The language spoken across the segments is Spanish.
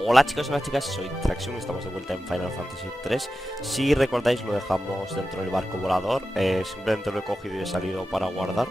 Hola chicos, hola chicas, soy Traxium, estamos de vuelta en Final Fantasy 3 Si recordáis lo dejamos dentro del barco volador, eh, simplemente lo he cogido y he salido para guardar.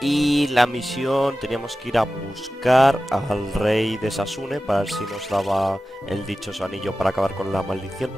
Y la misión teníamos que ir a buscar al rey de Sasune para ver si nos daba el dichoso anillo para acabar con la maldición.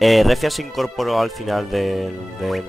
Eh, Refia se incorporó al final del, del,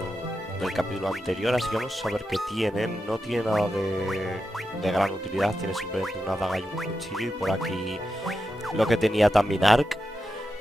del capítulo anterior, así que vamos a ver qué tienen No tiene nada de, de gran utilidad, tiene simplemente una daga y un cuchillo y por aquí lo que tenía también Ark.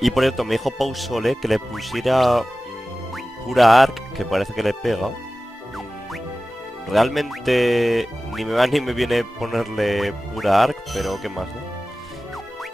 Y por cierto, me dijo Pausole que le pusiera mm, pura Ark, que parece que le pega. Mm, realmente ni me va ni me viene ponerle pura Ark, pero qué más, ¿no?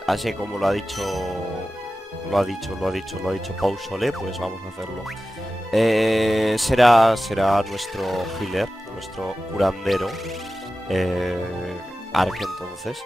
Así como lo ha dicho, lo ha dicho, lo ha dicho, lo ha dicho Pausole, pues vamos a hacerlo. Eh, será, será nuestro healer, nuestro curandero. Eh, entonces.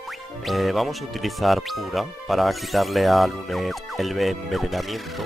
Eh, vamos a utilizar pura para quitarle a Lunet el envenenamiento.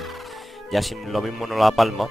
Y así lo mismo no la palma.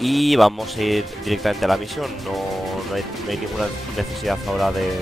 Y vamos a ir directamente a la misión. No, no, hay, ninguna necesidad ahora de,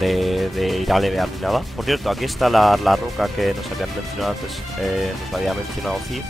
de, ir a levear ni nada. Por cierto aquí está la, la, roca que nos habían mencionado antes eh, nos había mencionado Cid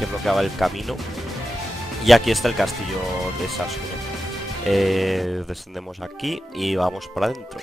que bloqueaba el camino y aquí está el castillo de Sasune eh, descendemos aquí y vamos para adentro.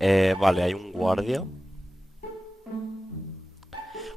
Eh, vale, hay un guardia.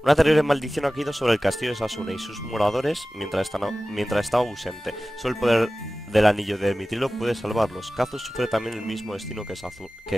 Una terrible maldición ha caído sobre el castillo de Sasune y sus moradores mientras, están, mientras estaba ausente. Solo el poder del anillo de Mitrilo puede salvarlos. Kazu sufre también el mismo destino que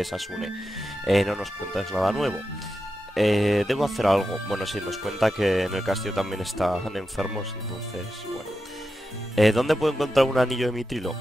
Sasune. Eh, no nos cuentas nada nuevo. Eh, debo hacer algo. Bueno, sí, nos cuenta que en el castillo también están enfermos, entonces, bueno. Eh, ¿Dónde puedo encontrar un anillo de mitrilo?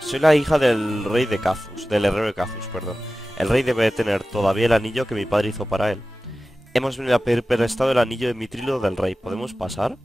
Soy la hija del rey de Cazus, del herrero de Cazus, perdón. El rey debe tener todavía el anillo que mi padre hizo para él. Hemos venido a pedir prestado el anillo de mitrilo del rey. ¿Podemos pasar?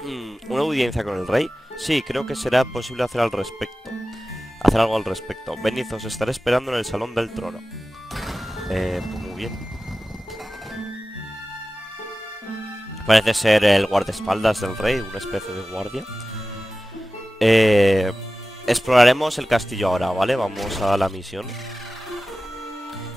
Mm, ¿Una audiencia con el rey? Sí, creo que será posible hacer al respecto. Hacer algo al respecto. Venid, os estaré esperando en el salón del trono. Eh, pues muy bien. Parece ser el guardaespaldas del rey, una especie de guardia. Eh, exploraremos el castillo ahora, ¿vale? Vamos a la misión.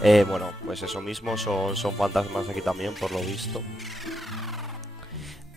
Eh, bueno, pues eso mismo, son, son fantasmas aquí también, por lo visto.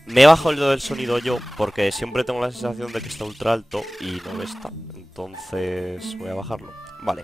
Me he bajado el del sonido yo, porque siempre tengo la sensación de que está ultra alto y no lo está. Entonces voy a bajarlo. Vale.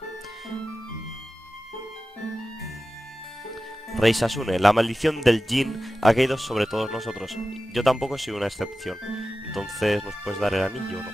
Rey Sasune, la maldición del Jin ha caído sobre todos nosotros. Yo tampoco soy una excepción. Entonces, ¿nos puedes dar el anillo o no?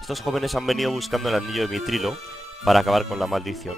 Estos jóvenes han venido buscando el anillo de Mitrilo para acabar con la maldición.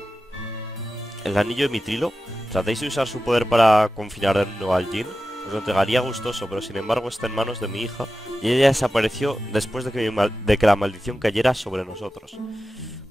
¿El anillo de Mitrilo? ¿Tratáis de usar su poder para confinar al Jin? Os lo entregaría gustoso, pero sin embargo está en manos de mi hija y ella desapareció después de que, de que la maldición cayera sobre nosotros.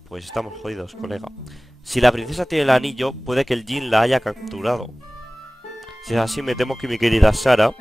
Pues estamos jodidos, colega. Si la princesa tiene el anillo, puede que el Jin la haya capturado. Si es así, me temo que mi querida Sara...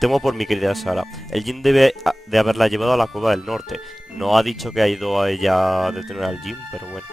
Temo por mi querida Sara. El Jin debe de haberla llevado a la cueva del norte. No ha dicho que ha ido a ella a detener al Jin, pero bueno.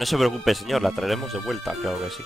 No se preocupe, señor, la traeremos de vuelta, claro que sí.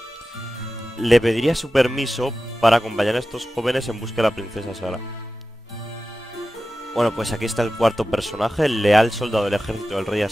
Le pediría su permiso para acompañar a estos jóvenes en busca de la princesa Sara. Bueno, pues aquí está el cuarto personaje, el leal soldado del ejército del rey,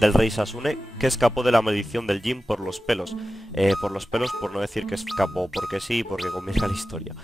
del rey Sasune, que escapó de la maldición del Jin por los pelos. Eh, por los pelos, por no decir que escapó, porque sí, porque comienza la historia.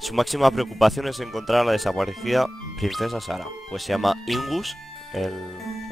Su máxima preocupación es encontrar a la desaparecida princesa Sara. Pues se llama Ingus, el,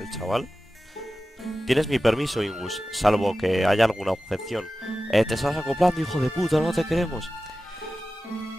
el chaval. Tienes mi permiso, Ingus, salvo que haya alguna objeción. Eh, te estás acoplando, hijo de puta, no te queremos.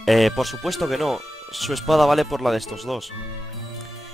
Eh, por supuesto que no. Su espada vale por la de estos dos.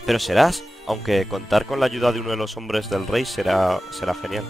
Pero serás, aunque contar con la ayuda de uno de los hombres del rey será, será genial.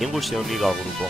Ingus se ha unido al grupo.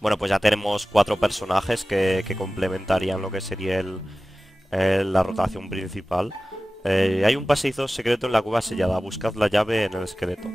Bueno, pues ya tenemos cuatro personajes que, complementarían lo que sería el, la rotación principal. Eh, hay un paseizo secreto en la cueva sellada. Buscad la llave en el esqueleto.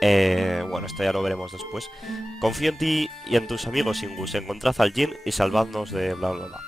Eh, bueno, esto ya lo veremos después. Confío en ti y en tus amigos, Ingus. Encontrad al Jin y salvadnos de bla bla bla.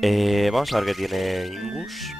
Eh, vamos a ver qué tiene Ingus.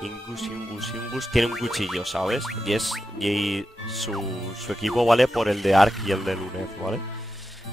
Ingus, Ingus, Ingus tiene un cuchillo, ¿sabes? Y es y su, su equipo vale por el de Ark y el de Lunez, ¿vale?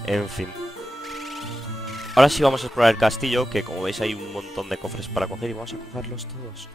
En fin. Ahora sí vamos a explorar el castillo, que como veis hay un montón de cofres para coger y vamos a cogerlos todos.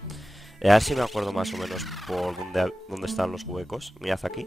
Eh, a ver si me acuerdo más o menos por dónde, dónde están los huecos. Mirad aquí.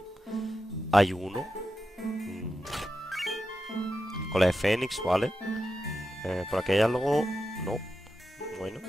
Hay uno. Mm. Con la de Fénix, vale. Eh, por aquí hay algo... No. Bueno.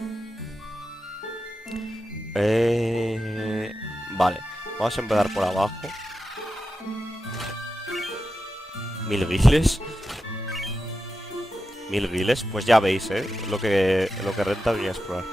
Eh... Vale. Vamos a empezar por abajo. Mil guiles. Mil guiles. Pues ya veis, ¿eh? Lo que, lo que renta venir a explorar.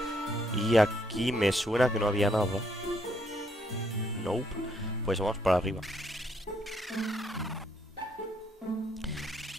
Y aquí me suena que no había nada. Nope. Pues vamos para arriba.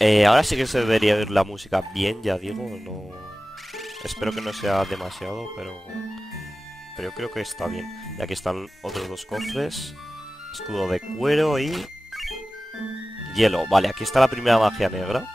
Eh, ahora sí que se debería oír la música bien, ya digo. Espero que no sea demasiado, pero... Pero yo creo que está bien. Y aquí están otros dos cofres. Escudo de cuero y... Hielo. Vale, aquí está la primera magia negra.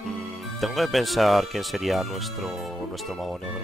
Mm, tengo que pensar quién sería nuestro, nuestro mago negro.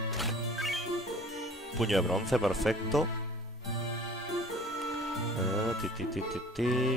Puño de bronce, perfecto. Eh,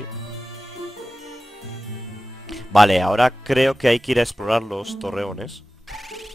vale, ahora creo que hay que ir a explorar los torreones.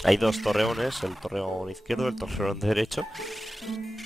Hay dos torreones, el torreón izquierdo y el torreón derecho. Mm,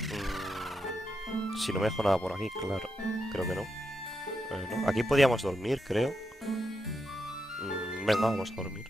si no me dejo nada por aquí, claro. Creo que no. Eh, aquí podíamos dormir, creo. Mm, venga, vamos a dormir.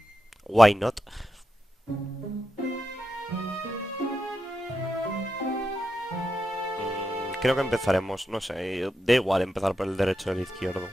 Why not? creo que empezaremos, no sé, da igual empezar por el derecho o el izquierdo,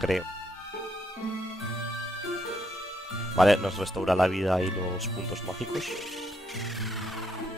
creo. Vale, nos restaura la vida y los puntos mágicos.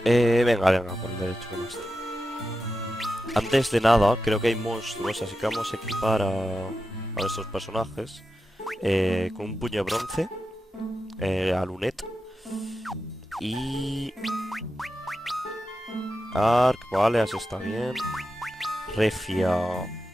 Eh, venga, venga, por el derecho que más. Antes de nada, creo que hay monstruos, así que vamos a equipar a, a nuestros personajes eh, con un puño de bronce, eh, a Lunet y... Arc, vale, así está bien. Refia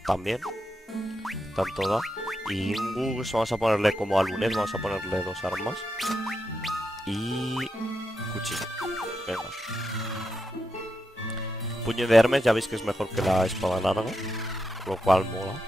también. Tanto da. Y Ingus vamos a ponerle como a Lunet, vamos a ponerle dos armas. Y... Cuchillo. Venga. Puño de Hermes, ya veis que es mejor que la espada larga. Lo cual mola.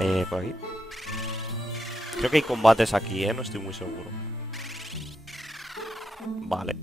Eh, por aquí. Creo que hay combates aquí, ¿eh? No estoy muy seguro. Vale.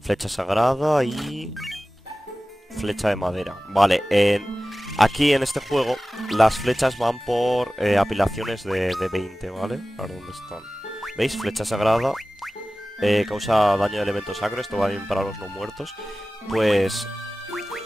Flecha sagrada y flecha de madera. Vale, aquí en este juego las flechas van por eh, apilaciones de, 20, ¿vale? A dónde están. ¿Veis? Flecha sagrada. Eh, causa daño de elemento sacro. Esto va bien para los no muertos. Pues,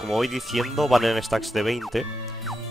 como voy diciendo, van en stacks de 20.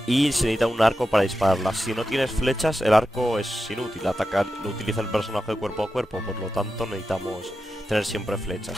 Y se necesita un arco para dispararlas. Si no tienes flechas, el arco es inútil. Atacar lo utiliza el personaje cuerpo a cuerpo. Por lo tanto, necesitamos tener siempre flechas.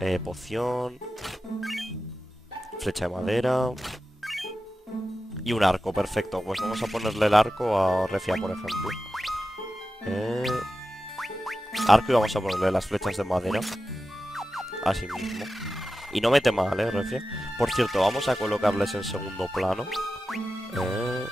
Eh, poción flecha de madera. Y un arco, perfecto. Pues vamos a ponerle el arco a Refia, por ejemplo. Eh, arco y vamos a ponerle las flechas de madera. Así mismo. Y no mete mal, ¿eh, Refia? Por cierto, vamos a colocarles en segundo plano. Eh,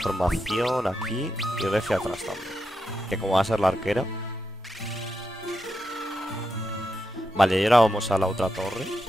formación aquí y Refia atrás también. Que como va a ser la arquera. Vale, y ahora vamos a la otra torre.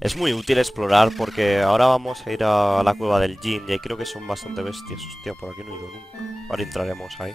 Es muy útil explorar porque ahora vamos a ir a la cueva del Jin y ahí creo que son bastante bestias. Hostia, por aquí no he ido nunca. Ahora entraremos ahí.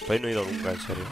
Por ahí no he ido nunca, en serio.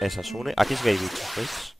Esa es una. Aquí es que hay ¿veis?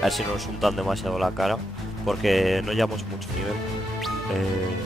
A ver si no nos untan demasiado la cara. Porque no llevamos mucho nivel. Eh...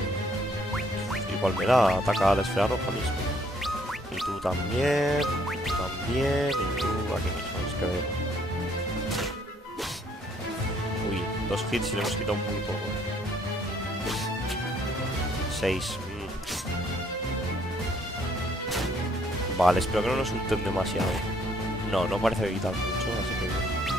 Igual me da ataca a la esfera roja mismo. Y tú también. Tú también. Y tú aquí mismo. Es que Dos hits y le hemos quitado muy poco. Seis. Mm. Vale, espero que no nos unten demasiado. No, no parece quitan mucho, así que...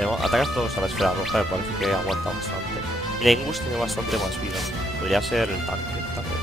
Eh, atacas todos a la esfera roja, me parece que aguanta bastante. Mira, Ingus tiene bastante más vida. Podría ser el tanque también.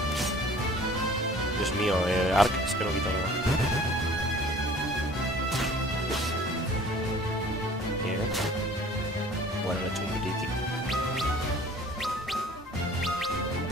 Dios mío, eh, Ark es que no quita nada.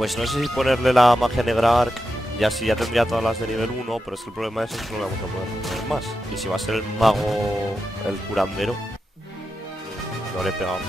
Pues no sé si ponerle la magia negra arc. Ya sí, ya tendría todas las de nivel 1, pero es que el problema es que no le vamos a poder poner más. Y si va a ser el mago, el curandero, no le pega mucho.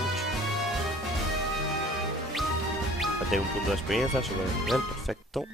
un punto de experiencia, sube de nivel, perfecto.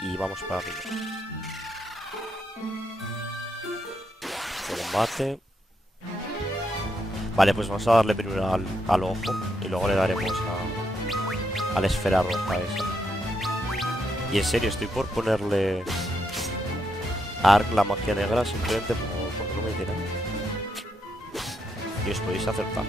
Y vamos para arriba. Combate. Vale, pues vamos a darle primero al, al ojo y luego le daremos a, a la esfera roja esa. Y en serio, estoy por ponerle a Ark la magia negra simplemente por, porque no me tiene. Y os podéis acertar.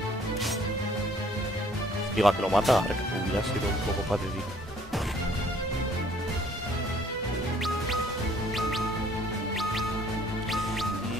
Diga que lo mata Ark, hubiera sido un poco patético.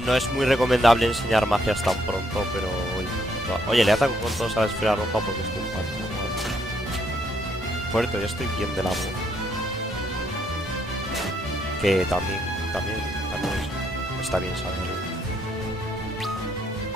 No es muy recomendable enseñar magias tan pronto, pero... Oye, le ataco con todos a la esfera roja porque estoy muerto. Fuerte, ya estoy bien de la voz. Que también, también, también está bien saberlo.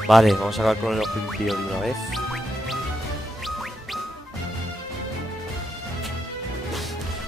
Vale, vamos a acabar con el impío de una vez.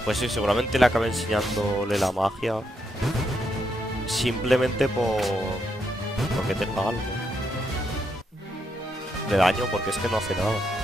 Pues sí, seguramente le acabé enseñándole la magia. Simplemente por... Porque tenga algo. De daño, porque es que no hace nada.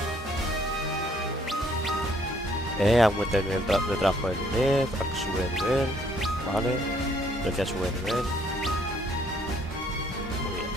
Eh, aumenta el nivel de trabajo de nivel, sube de nivel, vale. Decía sube de nivel. Muy bien.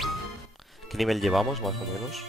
¿Qué nivel llevamos, más o menos?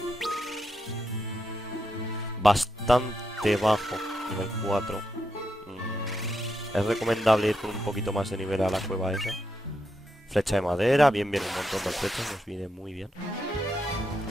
Bastante bajo, nivel 4. Mm, es recomendable ir con un poquito más de nivel a la cueva esa. Flecha de madera, bien, bien, un montón de flechas, nos viene muy bien.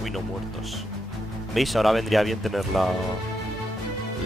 Uy, no muertos. ¿Veis? Ahora vendría bien tener la,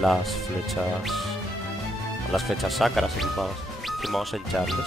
las flechas... Las flechas sácaras equipadas. Y vamos a hincharles.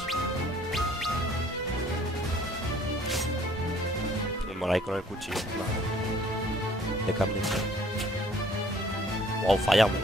Y mola ahí con el cuchillo. claro. De carne. Wow, fallamos, ¿eh?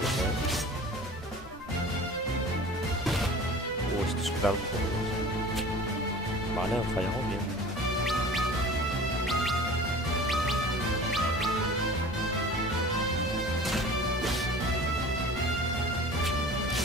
Uh, esto es un poco. Vale, han fallado bien.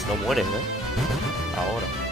No mueren, ¿eh? Ahora.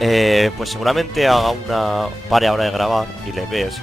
Eh, pues seguramente haga una... Pare ahora de grabar y le veas eh,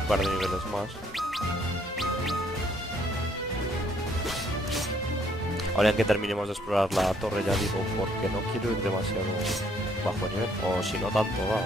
un par de niveles más. Ahora en que terminemos de explorar la torre ya digo, porque no quiero ir demasiado bajo nivel. O si no tanto, va.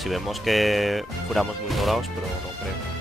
Si vemos que fuéramos muy dorados, pero no creo.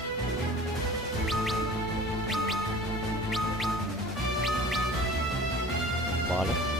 Vale.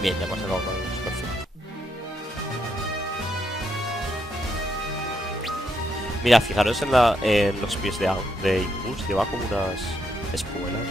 Bien, ya hemos sacado con ellos, perfecto. Mira, fijaros en, la, en los pies de, de Impulse, lleva como unas espuelas.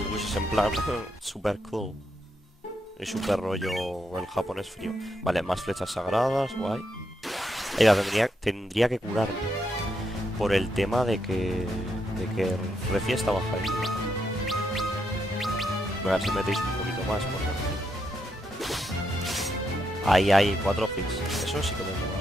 Impulse es en plan super cool. Y super rollo el japonés frío. Vale, más flechas sagradas, guay. Ella tendría, tendría que curarme por el tema de que de que recién está bajadito. A ver si metéis un poquito más, por ejemplo. Ahí hay cuatro hits. Eso sí que me mola.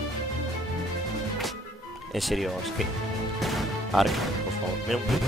En serio, es que... Ark, por favor, mira un poquito.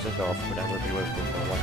Ese se va en el primer guay.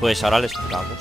Pues ahora les curamos.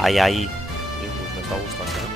Ahí, ahí está gustando. Ta,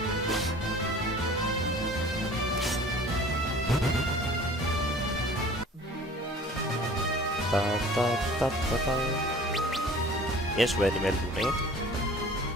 Bien, sube de nivel Lunet.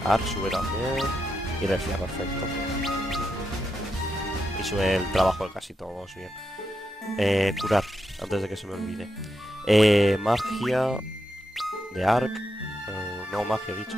Ar sube también. Y refía, perfecto. Y sube el trabajo de casi todos bien. Eh, curar, antes de que se me olvide. Eh, magia de Ark. Eh, no, magia dicho.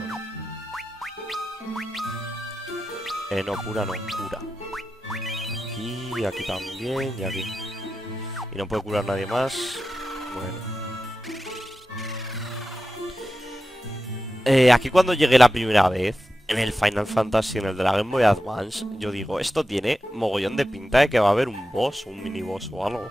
Eh, no, cura no, cura. Aquí, aquí también, y aquí. Y no puede curar nadie más. Bueno. Eh, aquí cuando llegué la primera vez, en el Final Fantasy, en el Dragon Boy Advance, yo digo, esto tiene mogollón de pinta de que va a haber un boss, un mini boss o algo.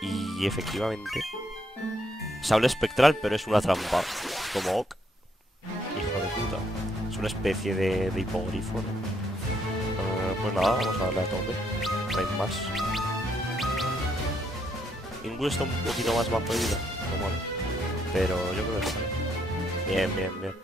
Y efectivamente. Sable espectral, pero es una trampa. Como Ock. Hijo de puta. Es una especie de, hipogrifo, ¿no? pues nada, vamos a darle a tope. No hay más. Ingu está un poquito más bajo de vida, como Pero yo creo que está bien. Bien, bien, bien.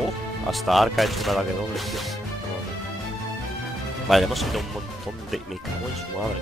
Oh, hasta Arca ha hecho un ataque doble, tío. Vale, hemos hecho un montón de... Me cago en su madre.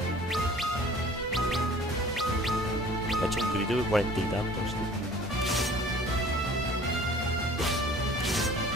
Me ha hecho un crítico de cuarenta y tantos, tío.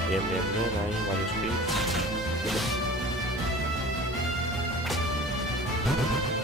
Bien, bien, bien, ahí varios hits.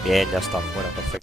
Bien, ya está fuera, perfecto.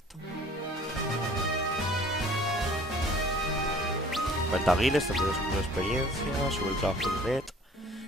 Cuenta guiles, 32 puntos de experiencia, sube el trabajo de Lunet.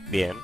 Bien,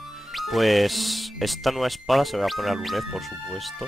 pues esta nueva espada se va a poner a Lunet, por supuesto.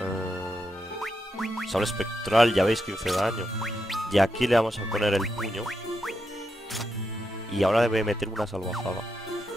Uh, sable espectral, ya veis, 15 de daño. Y aquí le vamos a poner el puño. Y ahora debe meter una salvajada.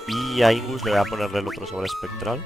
Y a Ingus le voy a ponerle el otro sable espectral.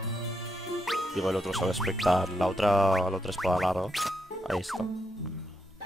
Digo, el otro sabe espectar. La otra, la otra espada larga. Ahí está.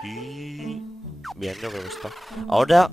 Y... Bien, yo creo que está. Ahora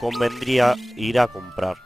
convendría ir a comprar.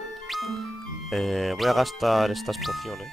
Eh, voy a gastar estas pociones.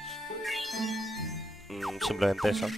Mm, simplemente esa.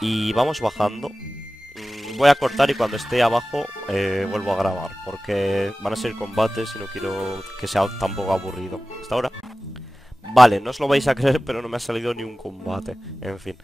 Y vamos bajando. Mm, voy a cortar y cuando esté abajo eh, vuelvo a grabar. Porque van a ser combates y no quiero que sea tampoco aburrido. Hasta ahora. Vale, no os lo vais a creer, pero no me ha salido ni un combate. En fin.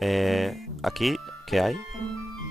Eh, aquí, ¿qué hay?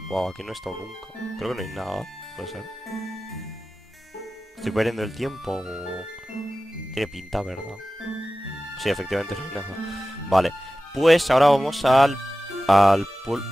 Wow, aquí no he estado nunca. Creo que no hay nada. Puede ser. Estoy perdiendo el tiempo. Tiene pinta, ¿verdad? Sí, efectivamente hay nada. Vale. Pues ahora vamos al... Al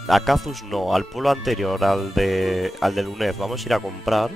A Kazus no, al pueblo anterior, al de... Al de Lunez. Vamos a ir a comprar.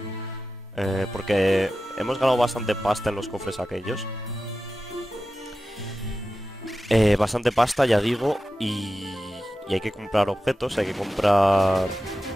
Eh, porque hemos ganado bastante pasta en los cofres aquellos. Eh, bastante pasta, ya digo, y, hay que comprar objetos, hay que comprar...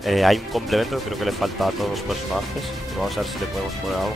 Eh, hay un complemento que creo que le falta a todos los personajes. Vamos a ver si le podemos poner algo.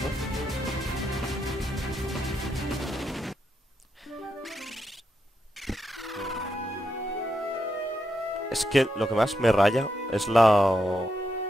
Es que lo que más me raya es la...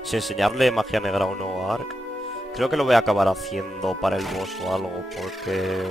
Si enseñarle magia negra o no a Ark. Creo que lo voy a acabar haciendo para el boss o algo, porque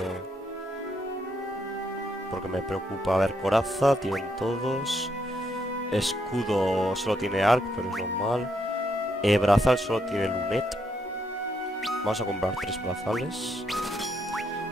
porque me preocupa. A ver, coraza, tienen todos. Escudo solo tiene arc, pero es normal. Eh, brazal solo tiene lunet. Vamos a comprar tres brazales.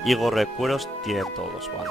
Y gorrecueros tienen todos, vale.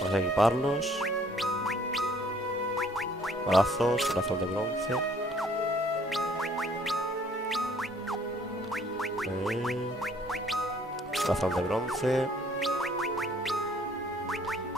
Vamos a equiparlos. Brazos, brazos de bronce. Eh, brazos de bronce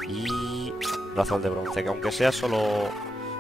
y razón de bronce, que aunque sea solo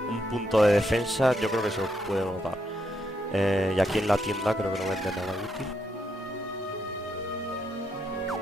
un punto de defensa, yo creo que se puede notar. Eh, y aquí en la tienda creo que no vende nada útil.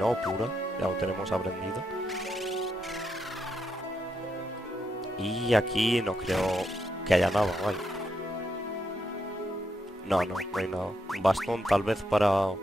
No, pura, ya lo tenemos aprendido. Y aquí no creo que haya nada, vale. No, no, no hay nada. Un bastón tal vez para...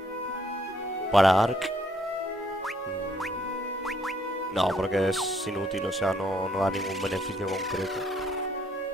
Para Ark no, porque es inútil, o sea, no, da ningún beneficio concreto.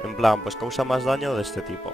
En plan, pues causa más daño de este tipo.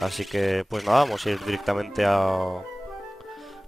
Así que, pues nada, vamos a ir directamente a...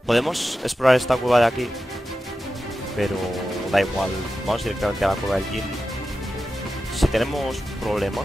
Podemos explorar esta cueva de aquí. Pero da igual, vamos directamente a la cueva del Jin. Si tenemos problema,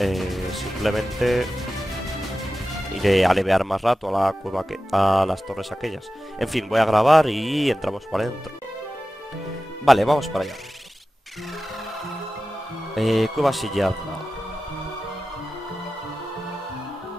eh, simplemente iré a levear más rato a la cueva que a las torres aquellas. En fin, voy a grabar y entramos para adentro. Vale, vamos para allá. Eh, cueva sillada.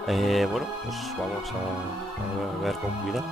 Eh, bueno, pues vamos a, ver con cuidado.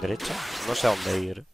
Derecha. No sé a dónde ir.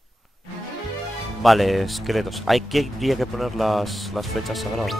Vale, esqueletos. Hay que, habría que poner las, las flechas sagradas.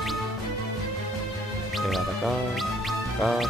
Eh, atacar,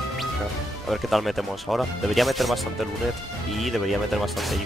A ver qué tal metemos ahora. Debería meter bastante lunet y debería meter bastante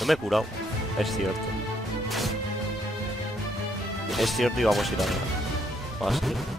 no me he curado. Es cierto. Es cierto y vamos a ir a ver.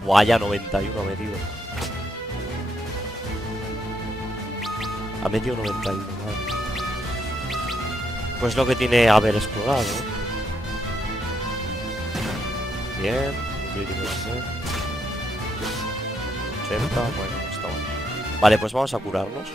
Vaya 91 ha metido. Ha metido 91, madre. Pues lo que tiene haber explorado. Bien. 80, bueno, está bueno. Vale, pues vamos a curarnos.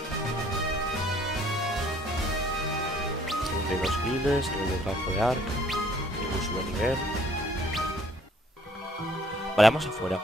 De dos guiles, nivel de trabajo de arc, ningún sube nivel. Vale, vamos afuera.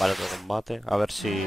Vale, otro combate. A ver si...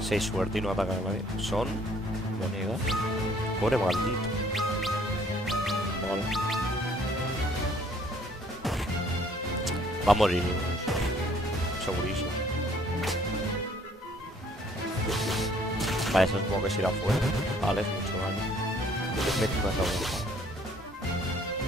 Si hay suerte y no ataca a nadie. Son... Moneda. Pobre maldito. Vale. Va a morir. Segurísimo. Vale, eso supongo que si irá fuera. Vale, es mucho daño.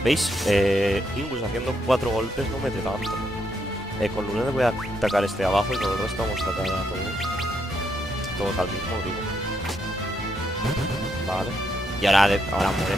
¿Veis? Eh, Ingus haciendo cuatro golpes no mete tanto. Eh, con Lunes voy a atacar este abajo y con el resto vamos a atacar a todos. Todos al mismo, digo. Vale. Y ahora, de, ahora muere.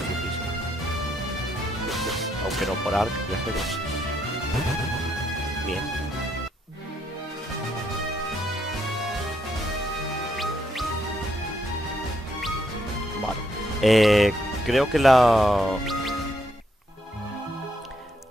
Aunque no por arc, ya veremos. Bien. Eh, creo que la...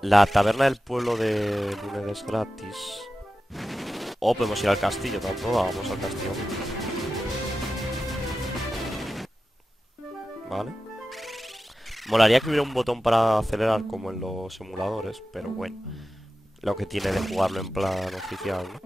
La taberna del pueblo de Lunes es gratis. O podemos ir al castillo, tanto vamos al castillo. Vale. Molaría que hubiera un botón para acelerar como en los simuladores, pero bueno. Lo que tiene de jugarlo en plan oficial, ¿no?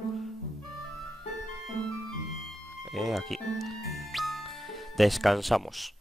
Eh, aquí. Descansamos.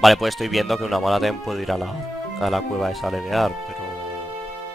Vale, pues estoy viendo que una mala tempo puede ir a la, a la cueva de salenear, pero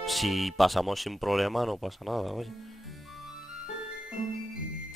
si pasamos sin problema no pasa nada, oye.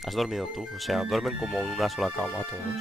¿Has dormido tú? O sea, duermen como en una sola cama todos.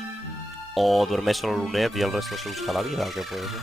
O duerme solo Lunet y el resto se busca la vida, que puede ser.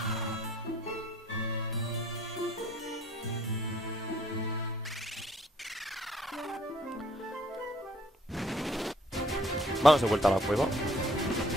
Vamos de vuelta a la cueva.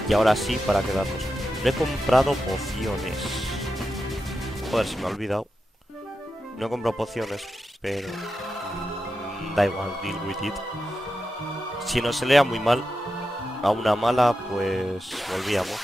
Y ahora sí, para quedarnos. No he comprado pociones. Joder, se me ha olvidado. No he comprado pociones, pero... mm, Da igual, deal with it. Si no se lea muy mal, a una mala, pues volvíamos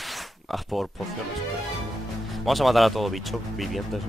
a por pociones. Vamos a matar a todo bicho vivientes.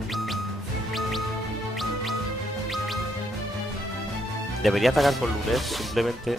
Debería atacar con lunes simplemente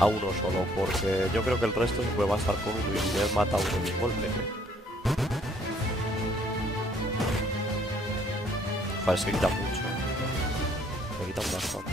a uno solo, porque yo creo que el resto se puede bastar con uno y lunes mata a uno de un golpe. Joder, se quita mucho. Me quita un bastante.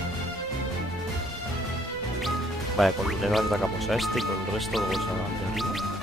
Vale, con lunes atacamos a este y con el resto vamos a de arriba.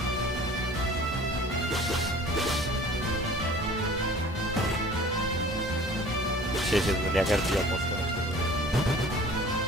Sí, sí, tendría que haber pillado pociones.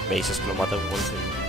Veis, es que lo mata un golpe.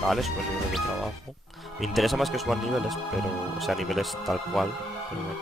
Vale, suben niveles de trabajo. Me interesa más que suban niveles, pero... O sea, niveles tal cual. Pero bueno.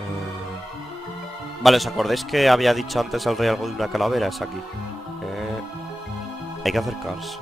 Eh, Vale, ¿os acordáis que había dicho antes al rey algo de una calavera? Es aquí. Eh, Hay que acercarse.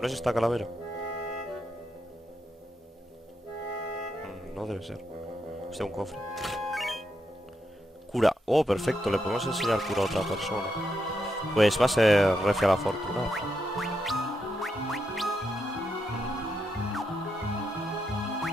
¿No es esta calavera? Mm, No debe ser. Es un cofre. Cura. Oh, perfecto. Le podemos enseñar cura a otra persona. Pues va a ser Recia la Fortuna.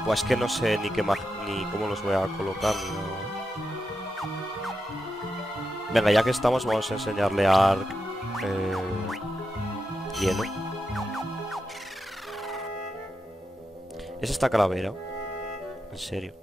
Pues que no sé ni qué ni cómo los voy a colocar ni. Venga, ya que estamos, vamos a enseñarle a Ark eh, hielo. ¿Es esta calavera? En serio.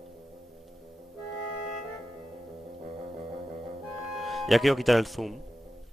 Ya quiero quitar el zoom.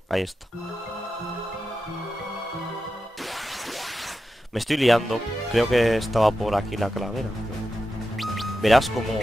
Ahí está. Me estoy liando. Creo que estaba por aquí la calavera. Verás como...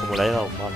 Como le he dado mal.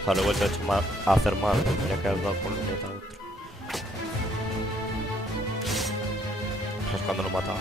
O sea, he vuelto a, hecho mal- a hacer mal. Me tendría que haber dado por luneta a otro. Es cuando lo mataba.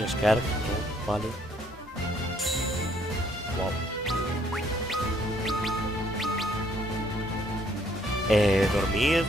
Y es que no, vale. Eh, dormir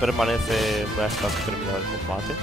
permanece una vez que has terminado el combate.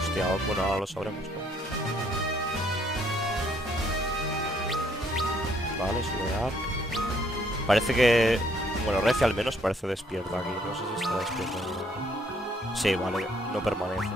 Hostia, bueno, ahora lo sabremos, ¿no? Vale, sube Ark. Parece que... Bueno, Recia al menos parece despierta aquí. No sé si está despierta. Sí, vale, no permanece.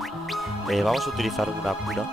Eh, vamos a utilizar una cura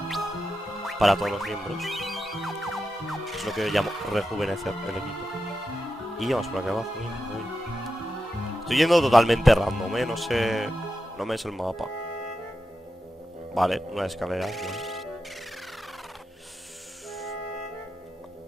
para todos los miembros. Lo que yo llamo rejuvenecer el equipo. Y vamos por aquí abajo. Estoy yendo totalmente random, ¿eh? No sé... No me es el mapa. Vale, una escalera.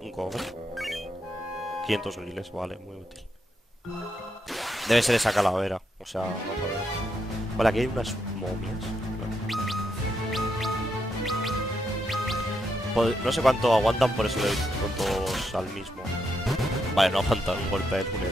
Un cofre. 500 griles, vale, muy útil. Debe ser esa calavera. O sea, vamos a. Vale, aquí hay unas momias. No sé cuánto aguantan, por eso le doy todos al mismo. Vale, no aguantan un golpe de túnel.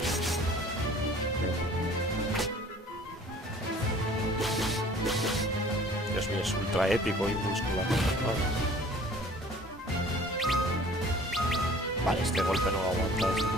Dios mío, es ultra épico y muscular. Vale, este golpe no aguanta. Este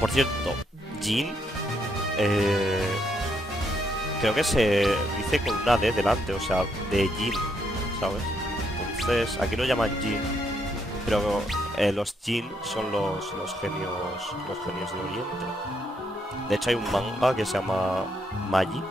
Por cierto, Jin eh, creo que se dice con una D delante, o sea, de Jin, ¿sabes? Entonces, aquí lo llaman Jin, pero eh, los Jin son los, los genios los genios de Oriente. De hecho, hay un manga que se llama Magi,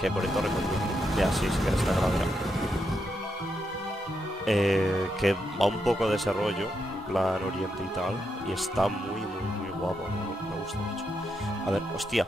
que por esto recomiendo. Ya, sí, si quieres la gradera. Eh, que va un poco de ese rollo, plan Oriente y tal, y está muy, muy, muy guapo, me, gusta mucho. A ver, hostia,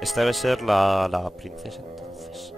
esta debe ser la, la princesa entonces.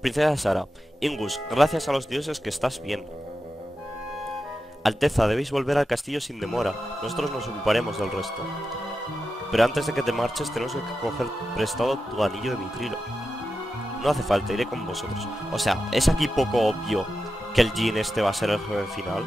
Princesa Sara, Ingus, gracias a los dioses que estás bien. Alteza, debéis volver al castillo sin demora. Nosotros nos ocuparemos del resto. Pero antes de que te marches tenemos que coger prestado tu anillo de mitrilo. No hace falta, iré con vosotros. O sea, es aquí poco obvio que el Jin este va a ser el jefe final.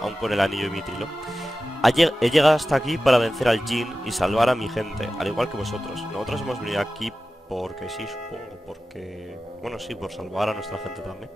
Aún con el anillo de mitrilo. He llegado hasta aquí para vencer al Jin y salvar a mi gente, al igual que vosotros. Nosotros hemos venido aquí porque sí, supongo, porque... Bueno, sí, por salvar a nuestra gente también.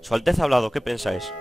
Su Alteza ha hablado, ¿qué pensáis?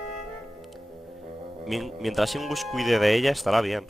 Mientras Ingus cuide de ella, estará bien.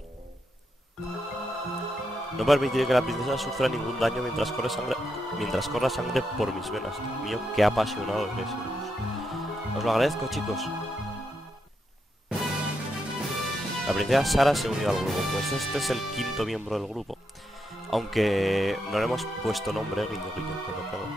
No permitiré que la princesa sufra ningún daño mientras corre sangre, mientras corra sangre por mis venas. Dios mío, qué apasionado eres. Os lo agradezco, chicos. La princesa Sara se unió al grupo, pues este es el quinto miembro del grupo. Aunque no le hemos puesto nombre, guiño guiño, pero claro.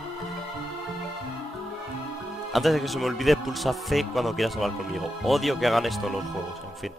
Antes de que se me olvide, pulsa C cuando quieras hablar conmigo. Odio que hagan esto los juegos, en fin.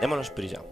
Démonos prisa.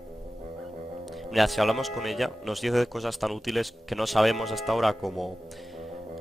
Mira, si hablamos con ella, nos dice cosas tan útiles que no sabemos hasta ahora como...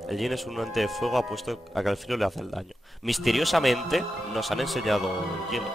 El Jin es un ente de fuego apuesto a que el frío le hace el daño. Misteriosamente nos han enseñado el hielo.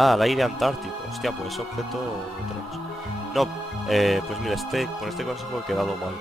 Ah, el aire antártico. Hostia, pues ese objeto no tenemos. No, eh, pues mira, este, con este consejo he quedado mal.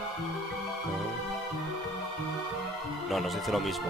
No, nos dice lo mismo.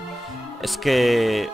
Es que...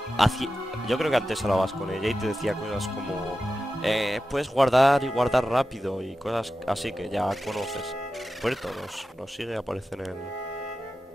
Yo creo que antes hablabas con ella y te decía cosas como eh, puedes guardar y guardar rápido y cosas así que ya conoces. Puerto nos, sigue aparece en el,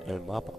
en el mapa.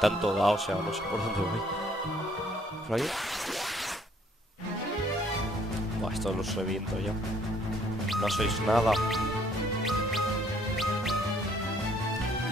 Tanto da, o sea, no sé por dónde voy. ¿Por ahí? Buah, estos los reviento ya. No sois nada.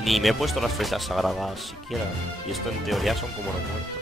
Ni me he puesto las flechas sagradas siquiera. Y esto en teoría son como los muertos.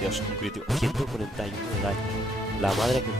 Dios, un crítico. 141 de daño. La madre que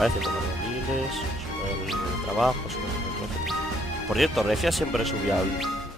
Vale, 109 miles, sube el trabajo, sube el Por cierto, Refia siempre subía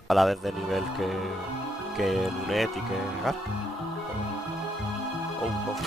a la vez de nivel que, que Lunet y que Gar. O un cofre.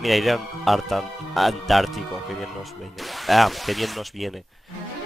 Mira, iré Artan Antártico, que bien nos viene. Ah, que bien nos viene.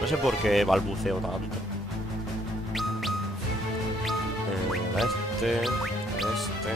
No sé por qué balbuceo tanto. Eh, este, este,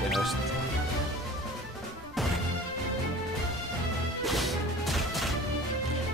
este.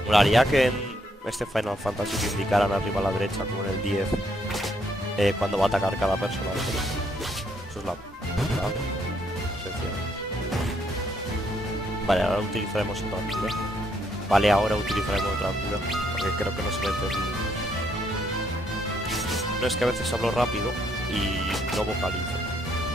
Molaría que en este Final Fantasy te indicaran arriba a la derecha, como en el 10, eh, cuando va a atacar cada personaje. Eso es la... Vale, ahora utilizaremos otra cura. Vale, ahora utilizaremos otra cura. Porque creo que no se entiende. No es que a veces hablo rápido y no vocalizo.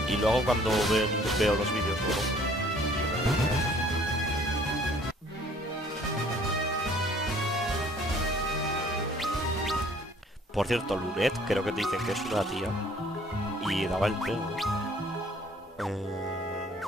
Y luego cuando veo los vídeos luego. Por cierto, Lunet creo que te dicen que es una tía. Y daba el pelo. Eh...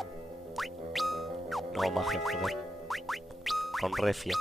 No, magia, joder. Con refia.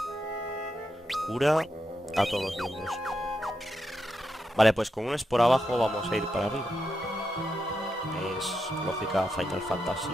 Cura a todos los miembros. Vale, pues con un es por abajo vamos a ir para arriba. Es lógica Final Fantasy.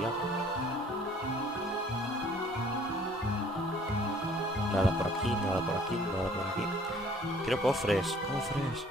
Nada por aquí, nada por aquí, nada por aquí. Quiero cofres, cofres.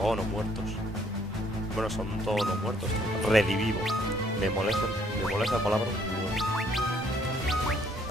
Oh, no muertos. Bueno, son todos los muertos. Redivivo. Me molesta, me molesta la palabra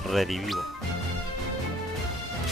Redivivo.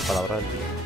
Palabra del día.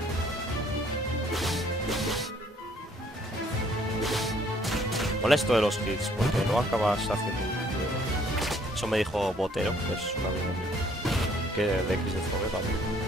Molesto de los hits, porque no acabas haciendo un... Eso me dijo Botero, que es un amigo mío. Que de X de también.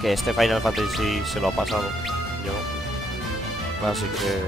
Que este Final Fantasy se lo ha pasado. Yo Así que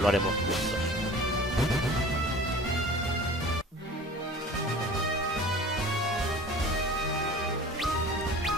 lo haremos juntos.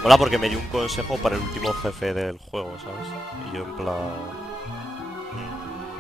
Hola, porque me dio un consejo para el último jefe del juego, ¿sabes? Y yo en plan...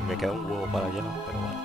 Me queda un huevo para allá, pero vale.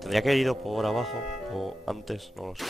Tendría que haber ido por abajo o antes, no lo sé.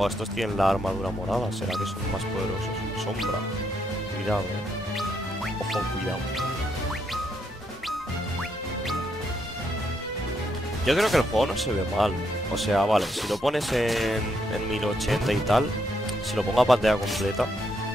Oh, estos tienen la armadura morada. ¿Será que son más poderosos? Sombra. Cuidado, eh. Ojo, cuidado. Yo creo que el juego no se ve mal. O sea, vale, si lo pones en, en 1080 y tal, si lo pongo a pantalla completa,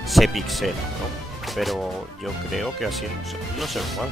se pixela, ¿no? Pero yo creo que así no se, no se ve mal.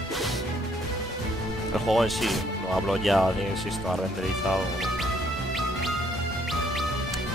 El juego en sí, no hablo ya de si está renderizado o no.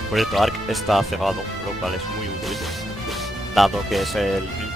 Por cierto, Ark está cegado, lo cual es muy útil, dado que es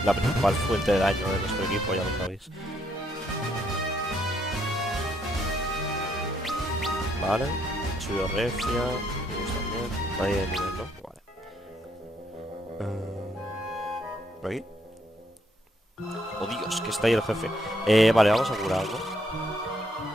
la principal fuente de daño de nuestro equipo, ya lo sabéis. Vale, subido refia, también, nadie de nivel, ¿no? Vale. ¿Por aquí? Oh Dios, que está ahí el jefe. Eh, vale, vamos a curarlo.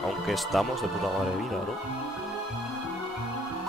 Aunque estamos de puta madre vida, ¿no?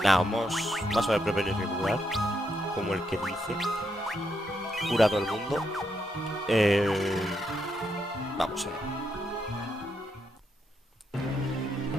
Nada, vamos a ver prevenir. Como el que dice. Cura todo el mundo. Eh, vamos a ver.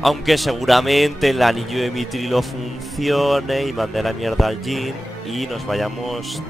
Aunque seguramente el anillo de mitrilo funcione y mande la mierda al Jin y nos vayamos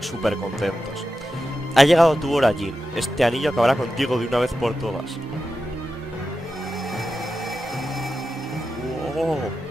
súper contentos. Ha llegado tu hora, Jin. Este anillo acabará contigo de una vez por todas. Oh.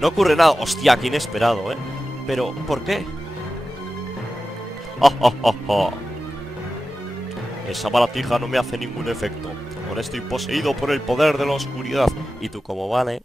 No ocurre nada. Hostia, qué inesperado, ¿eh? Pero, ¿por qué? Esa baratija no me hace ningún efecto. Ahora estoy poseído por el poder de la oscuridad. ¿Y tú cómo vale?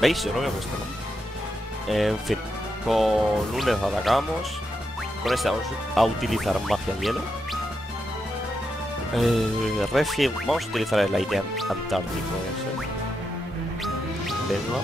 ¿Veis? Yo no veo esto no. En fin. Con lunes atacamos. Con este vamos a utilizar magia hielo. Eh, vamos a utilizar el aire antártico ese. Venga.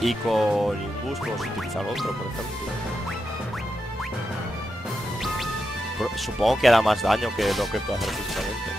Y con Inbus vamos a utilizar otro, por ejemplo. supongo que hará más daño que lo que puede hacer físicamente.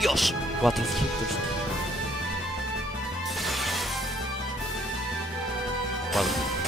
¡Dios! 400.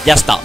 ya está.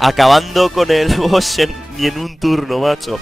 Acabando con el boss ni en un turno, macho.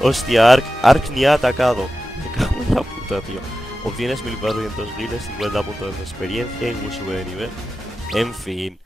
Hostia, Ark, ni ha atacado. Me cago en la puta, tío. Obtienes 1400 giles, 50 puntos de experiencia y un sube de nivel. En fin.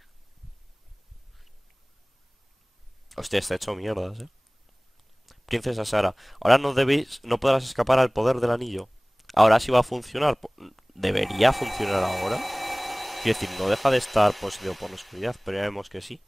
Hostia, está hecho mierdas, eh. Princesa Sara. Ahora no debéis, no podrás escapar al poder del anillo. Ahora sí va a funcionar. Debería funcionar ahora. Quiero decir, no deja de estar poseído por la oscuridad, pero ya vemos que sí.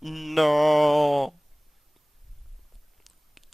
No.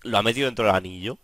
Lo ha metido dentro del anillo.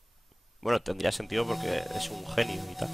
Bueno, tendría sentido porque es un genio y tal.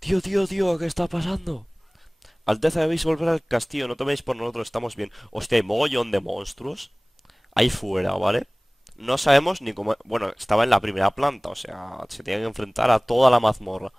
Tío, tío, tío, ¿qué está pasando? Alteza, debéis volver al castillo, no toméis por nosotros, estamos bien. Hostia, hay mogollón de monstruos. Ahí fuera, ¿vale? No sabemos ni cómo... Bueno, estaba en la primera planta, o sea, se tiene que enfrentar a toda la mazmorra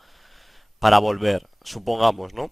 para volver, supongamos, ¿no?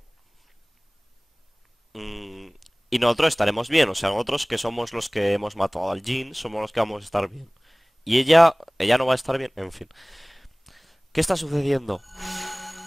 Mm, y nosotros estaremos bien, o sea, nosotros que somos los que hemos matado al Jin, somos los que vamos a estar bien. Y ella, ella no va a estar bien, en fin. ¿Qué está sucediendo?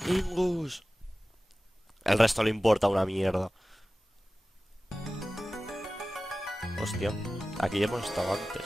Ingus. El resto le importa una mierda. Hostia, aquí ya hemos estado antes.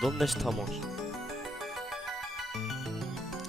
¿Dónde estamos?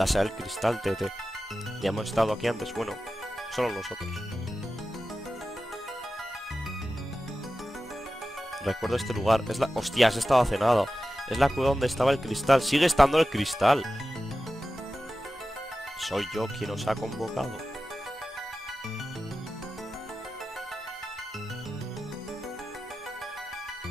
La sala del cristal, TT. Ya hemos estado aquí antes, bueno, solo nosotros. Recuerdo este lugar. Es la... Hostias, estaba hace nada. Es la cueva donde estaba el cristal. Sigue estando el cristal. Soy yo quien os ha convocado.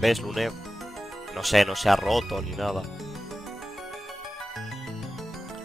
¿Ves, Luné? No sé, no se ha roto ni nada.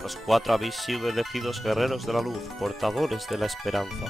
Los cuatro habéis sido elegidos guerreros de la luz, portadores de la esperanza.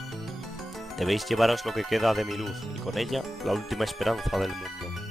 Debéis llevaros lo que queda de mi luz, y con ella la última esperanza del mundo.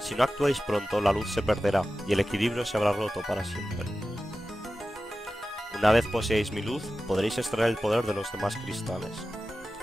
Si no actuáis pronto, la luz se perderá, y el equilibrio se habrá roto para siempre. Una vez poseáis mi luz, podréis extraer el poder de los demás cristales.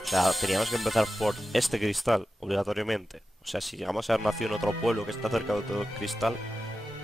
O sea, teníamos que empezar por este cristal, obligatoriamente. O sea, si llegamos a haber nacido en otro pueblo que está cerca de el cristal,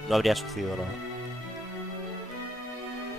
no habría sucedido nada.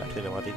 La cinemática.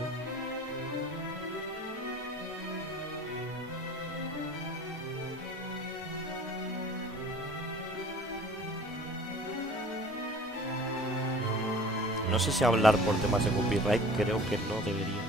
No sé si hablar por temas de copyright, creo que no debería.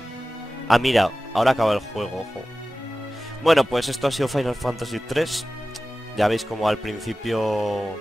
Ah, mira, ahora acaba el juego, ojo. Bueno, pues esto ha sido Final Fantasy 3. Ya veis como al principio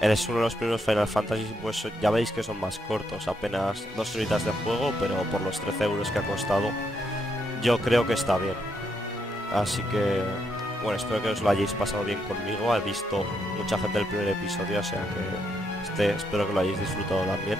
eres uno de los primeros Final Fantasy, pues ya veis que son más cortos, apenas dos horitas de juego, pero por los 13 euros que ha costado, yo creo que está bien. Así que, bueno, espero que os lo hayáis pasado bien conmigo. He visto mucha gente del primer episodio, o sea que este espero que lo hayáis disfrutado también.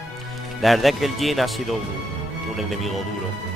La verdad que el Jin ha sido un enemigo duro.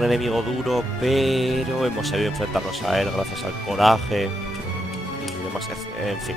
Un enemigo duro, pero hemos sabido enfrentarnos a él gracias al coraje y demás. En fin.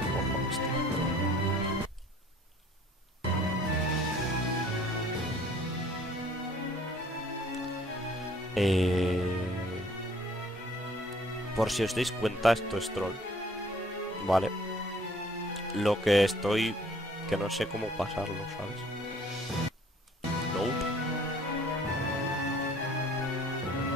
Eh... Por si os dais cuenta, esto es troll. Vale. Lo que estoy... Que no sé cómo pasarlo, ¿sabes?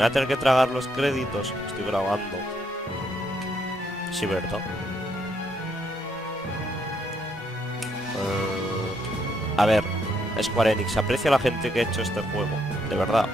Voy a tener que tragar los créditos. Estoy grabando. Sí, ¿verdad? Eh, a ver, Square Enix, aprecia a la gente que ha hecho este juego. De verdad.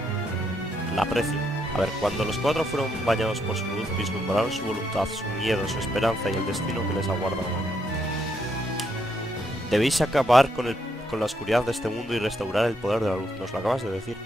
La aprecio. A ver, cuando los cuatro fueron bañados por su luz, vislumbraron su voluntad, su miedo, su esperanza y el destino que les aguardaba. Debéis acabar con, el, con la oscuridad de este mundo y restaurar el poder de la luz. Nos lo acabas de decir.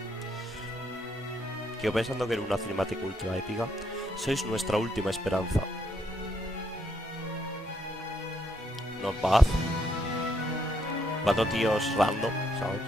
Yo pensando que era una cinemática ultra épica. Sois nuestra última esperanza. No paz. Cuatro tíos random, ¿sabes?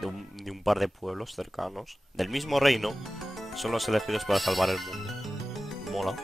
De un, de un par de pueblos cercanos. Del mismo reino. Son los elegidos para salvar el mundo. Mola.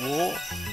Oh.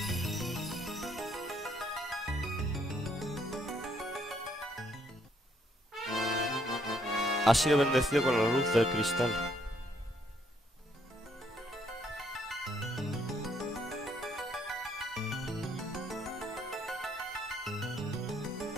Ha sido bendecido con la luz del cristal.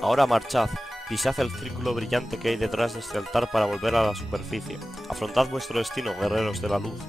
Ahora marchad, pisad el círculo brillante que hay detrás de este altar para volver a la superficie. Afrontad vuestro destino, guerreros de la luz.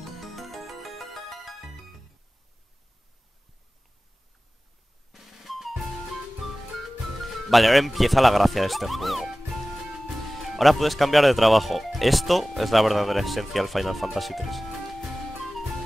Vale, ahora empieza la gracia de este juego. Ahora puedes cambiar de trabajo. Esto es la verdadera esencia del Final Fantasy 3.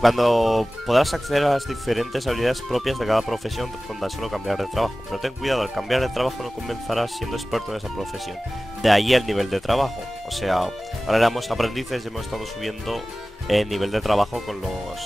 Cuando podrás acceder a las diferentes habilidades propias de cada profesión con tan solo cambiar de trabajo. Pero ten cuidado, al cambiar de trabajo no comenzarás siendo experto en esa profesión. De ahí el nivel de trabajo. O sea, ahora éramos aprendices y hemos estado subiendo el nivel de trabajo con los...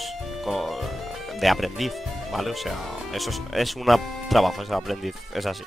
De aprendiz, ¿vale? O sea, eso es, es un trabajo, es aprendiz, es así.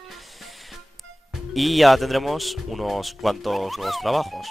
Y ya tendremos unos cuantos nuevos trabajos.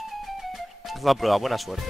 Haz la prueba, buena suerte.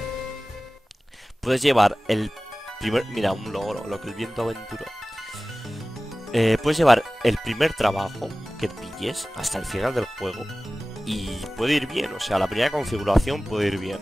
Puedes llevar el primer... Mira, un logro, lo que el viento aventuró. Eh, puedes llevar el primer trabajo que pilles hasta el final del juego. Y puede ir bien, o sea, la primera configuración puede ir bien.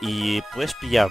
Y puedes pillar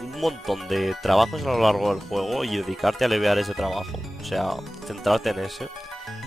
un montón de trabajos a lo largo del juego y dedicarte a aliviar ese trabajo. O sea, centrarte en ese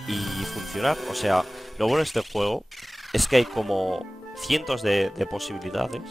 y funcionar. O sea, lo bueno de este juego es que hay como cientos de, de posibilidades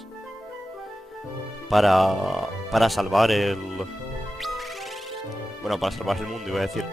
para, para salvar el... Bueno, para salvar el mundo, iba a decir.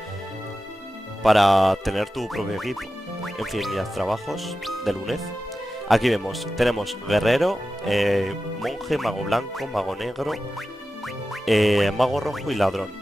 Para tener tu propio equipo. En fin, ya trabajos del UNED. Aquí vemos, tenemos guerrero, eh, monje, mago blanco, mago negro, eh, mago rojo y ladrón.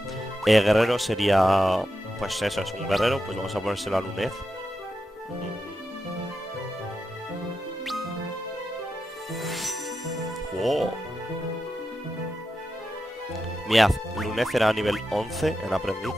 Eh, guerrero sería, pues eso, es un guerrero, pues vamos a ponérselo al UNED. Mirad, Lunez era a nivel 11 en aprendiz.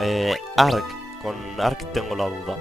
Eh, Ark, con Ark tengo la duda.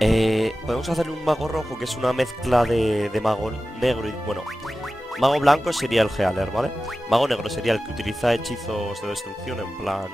Eh, podemos hacerle un mago rojo que es una mezcla de, mago negro y... Bueno, mago blanco sería el Gealer, ¿vale? Mago negro sería el que utiliza hechizos de destrucción en plan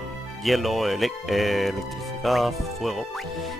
hielo, ele eh, electricidad, fuego.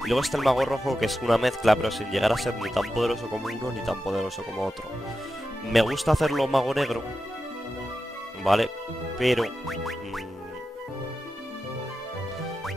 Y luego está el mago rojo que es una mezcla pero sin llegar a ser ni tan poderoso como uno ni tan poderoso como otro. Me gusta hacerlo mago negro, ¿vale? Pero... mmm,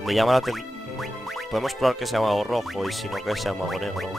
me llama la atención... Podemos probar que sea mago rojo y si no que sea mago negro.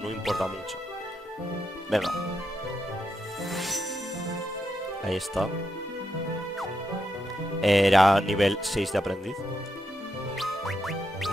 No importa mucho. Venga. Ahí está. Era nivel 6 de aprendiz.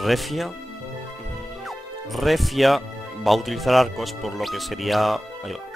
Refia. mm, Refia va a utilizar arcos por lo que sería... Ahí va.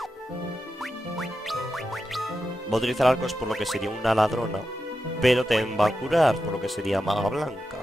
Va a utilizar arcos por lo que sería una ladrona. Pero también va a curar por lo que sería maga blanca.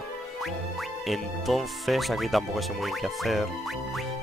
Entonces aquí tampoco sé muy bien qué hacer.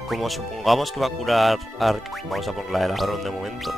Como supongamos que va a curar Ark, vamos a poner la de ladrón de momento.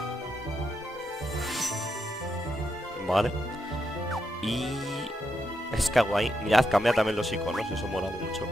Vale. Y... Es kawaii. Mirad, cambia también los iconos, eso mola mucho.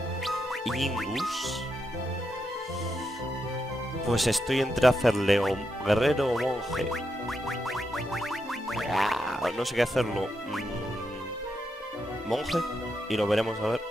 Ingus. Pues estoy entre hacerle o guerrero o monje. No sé qué hacerlo. Mm, monje. Y lo veremos a ver.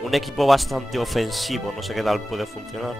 Un equipo bastante ofensivo, no sé qué tal puede funcionar.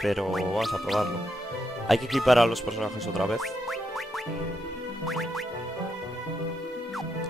Pero vamos a probarlo. Hay que equipar a los personajes otra vez.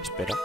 Espera.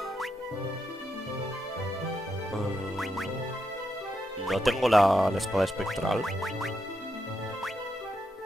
Mm, no tengo la espada espectral.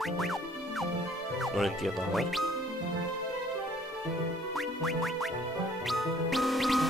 No lo entiendo, a ver.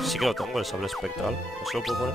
Sí que lo tengo, el sable espectral. ¿No lo puedo poner?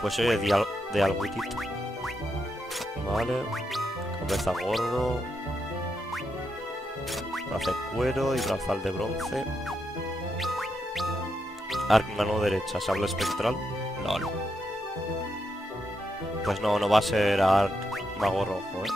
Pues soy de, dial de. Vale. Cabeza gorro. Brazo de cuero y brazal de bronce. Arc mano derecha, sable espectral. LOL. Pues no, no va a ser Arc mago rojo, eh.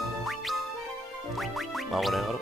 Mago negro.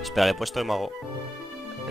Espera, le he puesto de mago.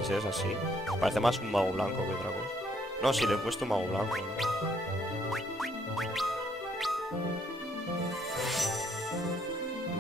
Ese es así. Parece más un mago blanco que otra cosa. No, sí, le he puesto mago blanco.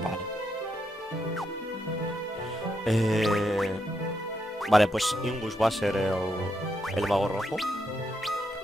Vale. Eh... Vale, pues Ingus va a ser el, el mago rojo.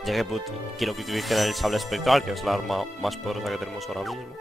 Ya que quiero que utilicen el sable espectral, que es la arma más poderosa que tenemos ahora mismo.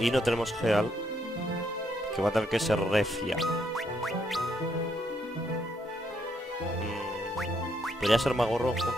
Y no tenemos Geal, que va a tener que ser Refia. Mm, Podría ser mago rojo.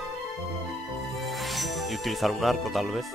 Y utilizar un arco, tal vez.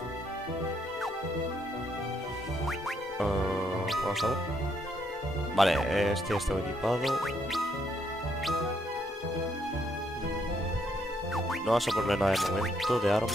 Ah, vamos a ver. Vale, este está equipado. No vamos a ponerle nada de momento de arma.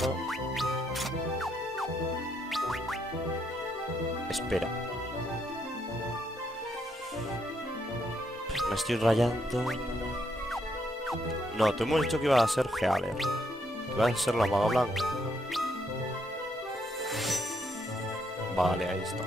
Espera. Me estoy rayando. No, te hemos dicho que iba a ser Gealer. Que iba a ser la maga blanca. Vale, ahí está.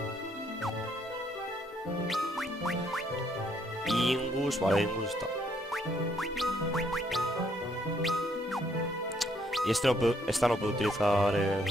Ingus, vale, Ingus está. Y este no puede, esta no puede utilizar el,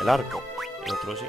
el arco. El otro sí.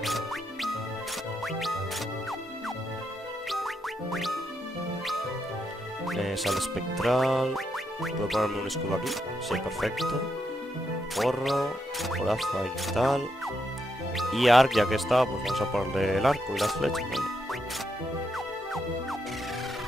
Eh, sal espectral. ¿Puedo ponerme un escudo aquí? Sí, perfecto. Porro, coraza y tal. Y arc, ya que está, pues vamos a ponerle el arco y las flechas.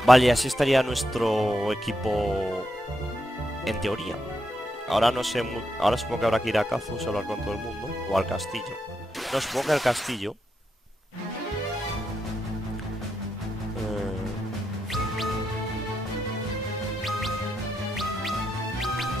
Vale, así estaría nuestro equipo en teoría. Ahora no sé, ahora supongo que habrá que ir a Cazos a hablar con todo el mundo. O al castillo. No, supongo que al castillo. Eh,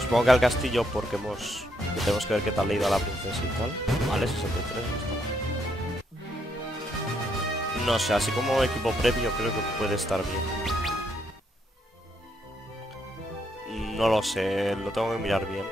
supongo que al castillo porque hemos... tenemos que ver qué tal le ha ido a la princesa y tal. Vale, 63, no sé, así como equipo previo creo que puede estar bien. No lo sé, lo tengo que mirar bien.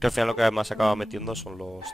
Que al final lo que más acaba metiendo son los...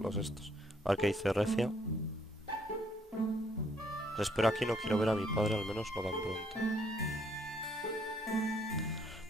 Los estos. A ver qué dice Recia. espero aquí, no quiero ver a mi padre, al menos no tan pronto.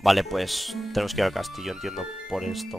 Vale, pues tenemos que ir al castillo, entiendo, por esto.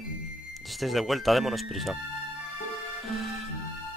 Estáis de vuelta, démonos prisa.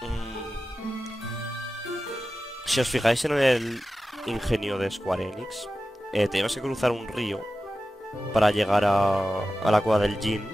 Mm. Si os fijáis en el ingenio de Square Enix, eh, tenemos que cruzar un río para llegar a, a la cueva del Jin.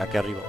Aquí arriba.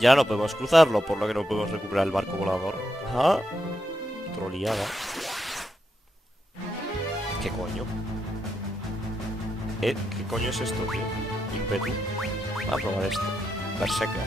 Ya no podemos cruzarlo, por lo que no podemos recuperar el barco volador. Ah, troleada. ¿Qué coño? ¿Eh? ¿Qué coño es esto, tío? Impetu. Voy a probar esto. Berserker.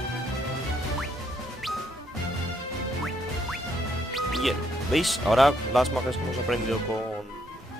Bien. ¿Veis? Ahora las magias que hemos aprendido con,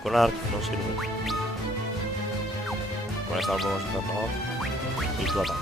con Ark no sirven. Con esta no podemos hacer. Y plata.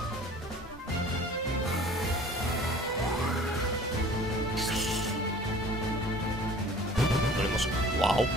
Ponemos... ¡Wow!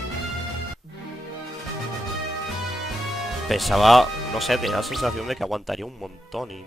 Pensaba... No sé, tenía la sensación de que aguantaría un montón y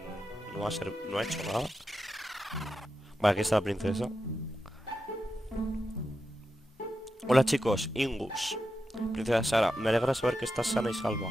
no ha, no ha hecho nada. Vale, aquí está la princesa. Hola chicos, Ingus. Princesa Sara, me alegra saber que estás sana y salva.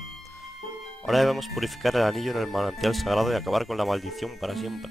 Ahora debemos purificar el anillo en el manantial sagrado y acabar con la maldición para siempre.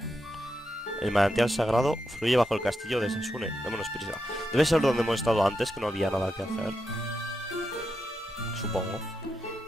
El manantial sagrado fluye bajo el castillo de Sasune. Démonos prisa. Debe ser donde hemos estado antes, que no había nada que hacer. Supongo.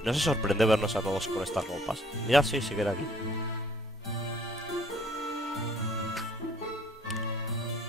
No se sorprende vernos a todos con estas ropas. Mirad si se queda aquí.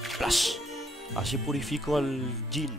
Flash. Así purifico al Jin.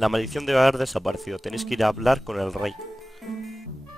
La maldición debe haber desaparecido. Tenéis que ir a hablar con el rey.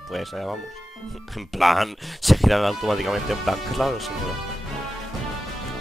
Pues allá vamos. en plan, se giran automáticamente. En plan, claro, señor.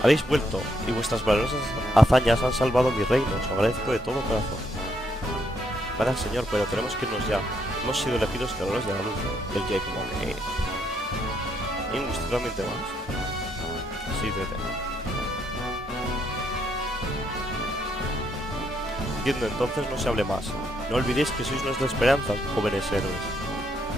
Habéis vuelto y vuestras valiosas hazañas han salvado mi reino. Os agradezco de todo corazón. Gracias, señor, pero tenemos que irnos ya. Hemos sido elegidos creadores de la luz. El que como que... Industrilmente más. Sí, vete. Entiendo, entonces no se hable más. No olvidéis que sois nuestra esperanza, jóvenes héroes.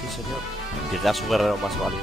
Sí, señor. da su guerrero más valioso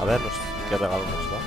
A ver, ¿qué regalo nos da?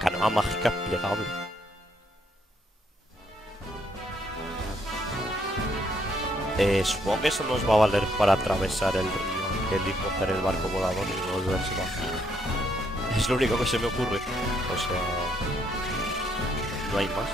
Canoa mágica plegable. Eh, supongo que eso nos va a valer para atravesar el río, el y coger el barco volador y volverse vacío. Es lo único que se me ocurre. O sea... No hay más.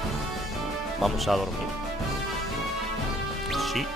Vamos a dormir. Sí.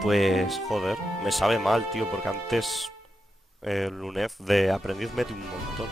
Pues, joder, me sabe mal, tío, porque antes el UNEF de aprendiz mete un montón.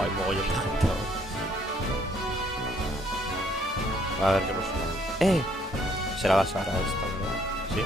Hay mogollón de gente A ver qué nos ¡Eh! Será la Sara esta, ¿verdad? ¿Sí?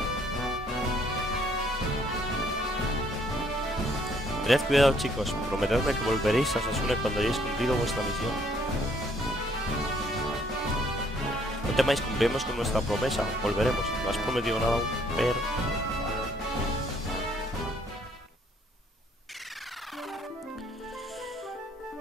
Tened cuidado, chicos. Prometedme que volveréis a Sasune cuando hayáis cumplido vuestra misión. No temáis, cumpliremos con nuestra promesa. Volveremos. No has prometido nada aún, pero...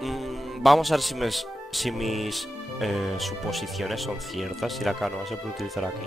Mm, vamos a ver si, me, si mis eh, suposiciones son ciertas si la canoa se puede utilizar aquí.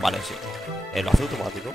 Vale, sí. Eh, lo hace automático.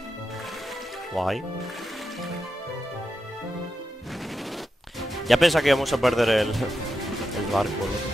Guay. Ya pensaba que íbamos a perder el, el barco. ¿no?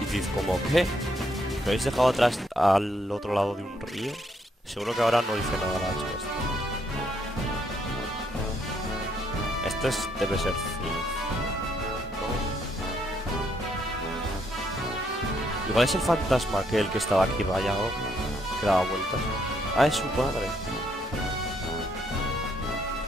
Y dices, ¿cómo qué? ¿Me habéis dejado atrás al otro lado de un río? Seguro que ahora no dice nada la chica. Este es, debe ser Igual es el fantasma aquel que estaba aquí rayado, que daba vueltas. Ah, es su padre.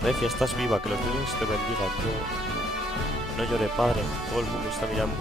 Recia, estás viva, que los dioses te bendigan. Yo no lloré, padre. Todo el mundo está mirando.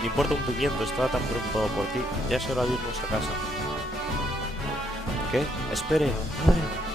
Me importa un pimiento, estaba tan preocupado por ti. Ya es hora de irnos a casa. ¿Qué? Espere, madre.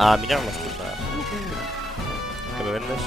A mirar las tiendas. ¿Qué me vendes?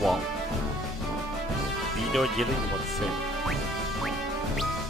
Wow. Piro, hielo y morfeo.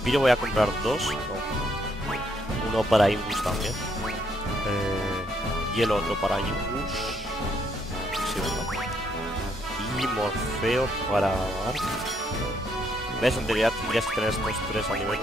Piro voy a comprar dos. No. Uno para Ingus también. Eh, hielo otro para Ingus. Sí. Y Morfeo para... ¿Ves? En teoría tendrías que tener estos tres a nivel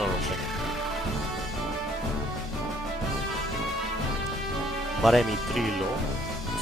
No lo sé. Vale, mi trilo.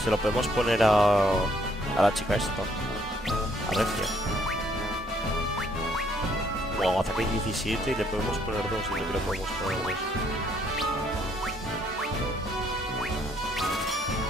Se lo podemos poner a, a la chica esta. A Recia. Wow, ataque 17 y le podemos poner dos. Y no le podemos poner dos.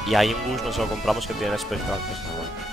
Y a Ingus nos lo compramos que tiene expectantes. Vale.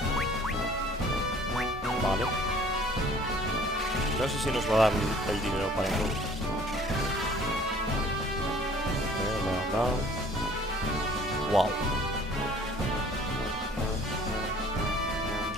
No sé si nos va a dar el, dinero para eso. Wow.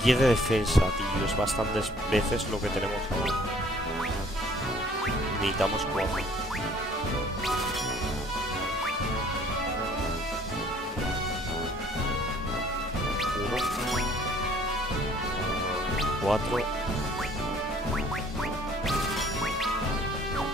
10 de defensa, tío. Es bastantes veces lo que tenemos. Necesitamos 4. Uno. Cuatro.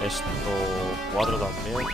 Esto... Cuatro también.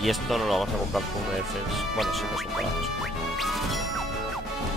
Y esto no lo vamos a comprar con una defensa. Bueno, sí, no son.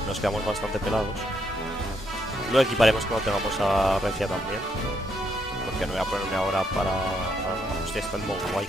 Nos quedamos bastante pelados. Lo equiparemos cuando tengamos a Recia también. Porque no voy a ponerme ahora para... para... Hostia, está el modo guay,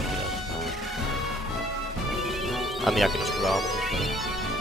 Ah, mira, aquí nos curábamos.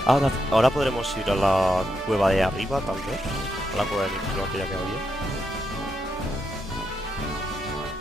Ahora, ahora podremos ir a la cueva de arriba, tal vez. A la cueva de Micro, aquella que había.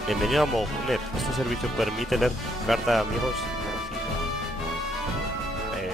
Bienvenido a Mognet. Este servicio permite leer carta de amigos. Eh,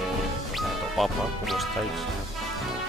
¿cómo estáis?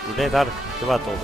Lunet Dark, ¿qué va todo?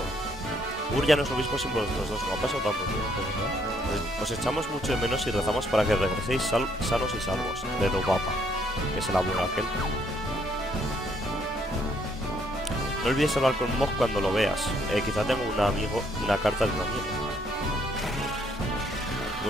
Ur ya no es lo mismo sin vosotros dos, no ha pasado tanto tiempo. Os- Os echamos mucho de menos y rezamos para que regreséis sal- sanos y salvos. De Papa, que es el abuelo aquel. No olvides hablar con Mog cuando lo veas. Eh, quizá tengo un amigo, una carta de un amigo.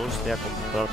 A comprar.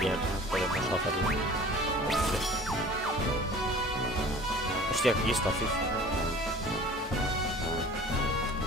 Bien, podemos hacerlo. Hostia, aquí está Cif.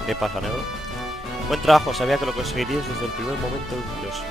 ¿Qué pasa, negro? Buen trabajo, sabía que lo conseguiríais desde el primer momento. Dios.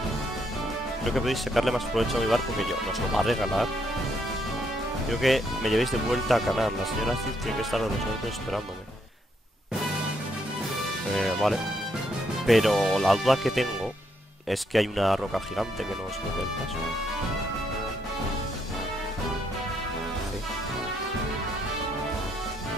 Creo que podéis sacarle más provecho a mi barco que yo. Nos lo va a regalar. Quiero que me llevéis de vuelta a Canal. La señora Cid tiene que estar de nosotros esperándome. Eh, vale. Pero la duda que tengo es que hay una roca gigante que nos bloquea el paso.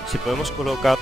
Si podemos colocar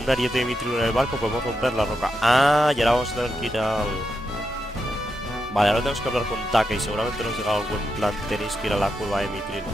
un ariete de mitrilo en el barco, podemos romper la roca. Ah, y ahora vamos a tener que ir al... Vale, ahora tenemos que hablar con Taka y seguramente nos llega algún plan. Tenéis que ir a la cueva de mitrilo.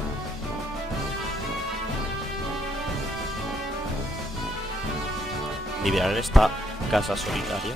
Liberar esta casa solitaria.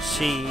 Sí.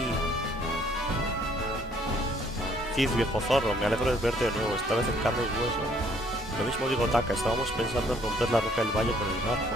Cid, viejo zorro, me alegro de verte de nuevo, esta vez en carne y hueso. Lo mismo digo Taka, estábamos pensando en romper la roca del valle con el barco.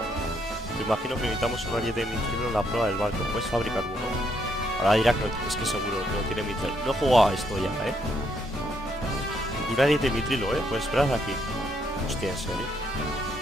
Me imagino que necesitamos un ariete de mitrilo en la prueba del barco, ¿puedes fabricar uno? Ahora dirá que es que seguro que no tiene mitrilo. No he jugado a esto ya, ¿eh? Un ariete de mitrilo, ¿eh? Pues esperad aquí. Hostia, ¿en serio?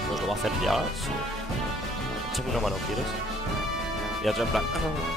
¿Nos lo va a hacer ya? Sí. Échame una mano, ¿quieres? Y otra en plan,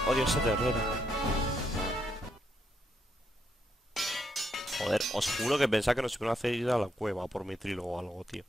odio ser herrero. Joder, os juro que pensaba que nos iban a hacer ir a la cueva por mitrilo o algo, tío.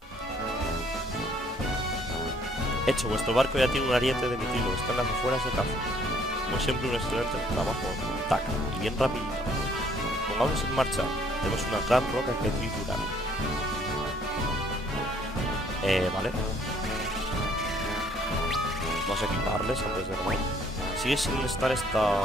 Hecho, vuestro barco ya tiene un ariete de mitrilo, está en las afueras de Cazo. Como siempre, un excelente trabajo. Tac, y bien rápido. Pongamos en marcha. Tenemos una gran roca que triturar. Eh, vale. Vamos a equiparles antes de nada. Sigue sin estar esta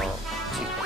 chica.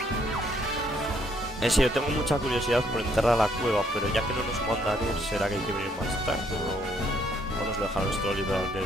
En serio, tengo mucha curiosidad por entrar a la cueva, pero ya que no nos mandan ir, será que hay que venir más tarde o, nos lo deja nuestro liberal de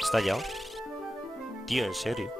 ¿Está ya? Tío, en serio.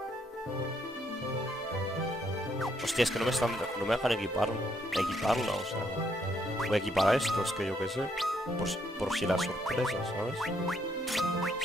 Hostia, es que no me están. No me dejan equipar, equiparla, o sea. Voy a equipar a estos, que yo qué sé. Por, si- por si las sorpresas, ¿sabes?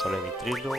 Sale mitrilo.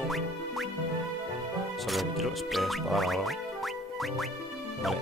Sale mitrilo. Espera, espada ahora. Vale.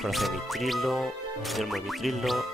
Coraza de mitrilo. Yelmo de mitrilo.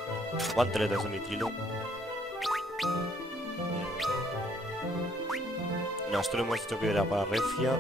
Guanteletas de mitrilo. No, esto lo hemos dicho que era para Recia.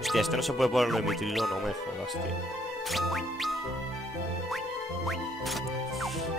Hostia, este no se puede ponerlo en mitrilo, no me jodas, tío.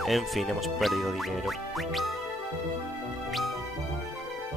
En fin, hemos perdido dinero.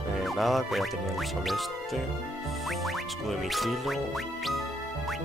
Eh, nada, que ya teníamos sobre este. Escudo de mitrilo.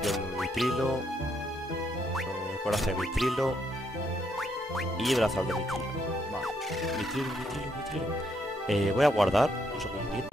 Yelmo de mitrilo. Eh, coraza de mitrilo. Y brazal de mitrilo. Vale. Mitrilo, mitrilo, mitrilo. Eh, voy a guardar un segundito.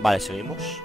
Vale, seguimos.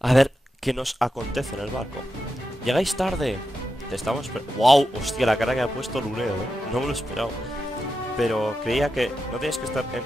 A ver, ¿qué nos acontece en el barco? Llegáis tarde. Te estamos... ¡Wow! Hostia, la cara que ha puesto Luleo, ¿eh? No me lo he esperado. Pero creía que no tienes que estar en...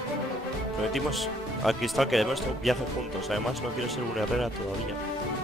Prometimos al cristal que debemos viaje juntos. Además, no quiero ser una herrera todavía.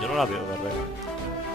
Yo no la veo de herrera.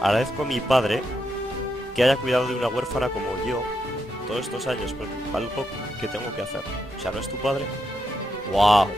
Agradezco a mi padre que haya cuidado de una huérfana como yo todos estos años, pero algo que tengo que hacer. O sea, ¿no es tu padre? ¡Wow!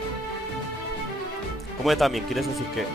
¿Cómo también? ¿Quieres decir que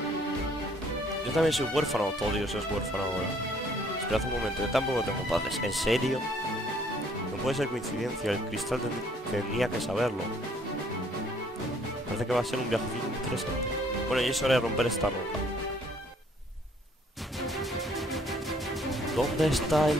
yo también soy huérfano? Todo Dios es huérfano ahora. Esperad un momento, yo tampoco tengo padres. ¿En serio? No puede ser coincidencia, el cristal ten- tenía que saberlo. Parece que va a ser un viaje interesante. Bueno, y es hora de romper esta roca. ¿Dónde está el...?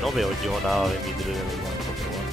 No veo yo nada de mi tren en barco, pero bueno.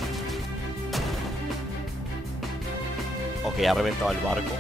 Ok, ha reventado el barco.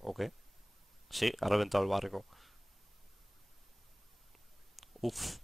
Ok. Sí, ha reventado el barco. Uf.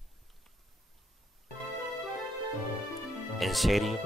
¿En serio?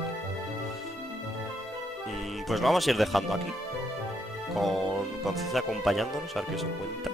Mm, pues vamos a ir dejando aquí. Con, con Ciza acompañándonos, a ver qué se cuenta.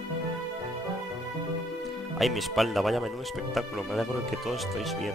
Ay, mi espalda, vaya menú espectáculo. Me alegro de que todos estéis bien.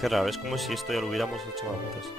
Qué raro, es como si esto ya lo hubiéramos hecho antes.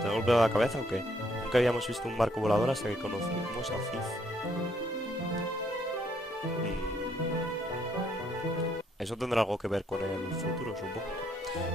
¿Te ha golpeado la cabeza o qué? Nunca habíamos visto un barco volador hasta que conocimos a Cid. Eso tendrá algo que ver con el futuro, supongo.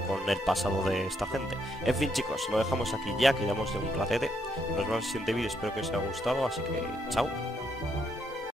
Con el pasado de esta gente. En fin, chicos, lo dejamos aquí ya, que llevamos de un ratete. Nos vemos en el siguiente vídeo, espero que os haya gustado, así que chao.